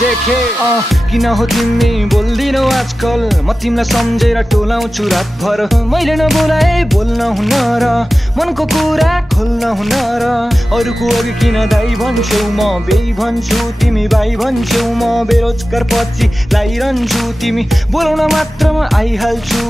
किन हो तिमी? बोल्दिनौ आजकल। म तिमीलाई सम्झेर टोलाउँछु रातभर। मैले नबोलाए बोल्न हुन र मनको कुरा खोल्न हुन र। अरूको अघि किन दाई भन्छौ म बेही भन्छु तिमी भाइ भन्छौ म बेरोजगार पछि लाइरहन्छु तिमी बोलाउन मात्रमा आइहाल्छु।